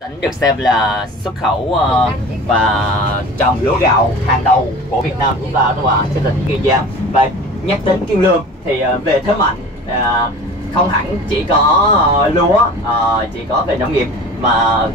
Tỉnh được xem là xuất khẩu uh, và trồng lúa gạo hàng đầu của Việt Nam chúng ta đúng không ạ? Tỉnh Kiên Giang và nhắc đến Kiên Lương thì uh, về thế mạnh uh, không hẳn chỉ có uh, lúa uh, chỉ có về nông nghiệp mà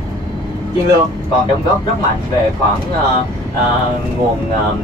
Kiên Lương còn đóng góp rất mạnh về khoản uh, uh, nguồn uh,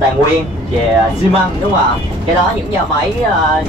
tài nguyên về xi măng đúng không ạ? Cái đó những nhà máy uh,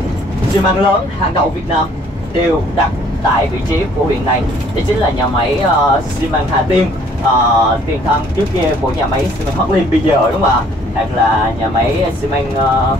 xi măng lớn hàng đầu Việt Nam đều đặt tại vị trí của huyện này đây chính là nhà máy uh, xi măng Hà Tiên uh, tiền thân trước kia của nhà máy xi măng Bắc Linh bây giờ đúng không ạ? Hoặc là nhà máy xi măng uh,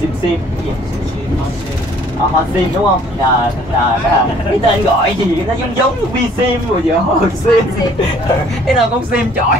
Sim Sim gì? À, Hoa Sim đúng không? À, à, à, cái tên gọi gì nó giống giống Vi Sim rồi giờ Sim. Cái nào cũng Sim chọi.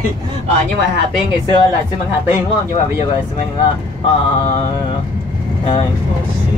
À, nhưng mà Hà Tiên ngày xưa là xi măng Hà Tiên đúng không? Nhưng mà bây giờ là xi măng uh,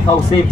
uh, uh, Sim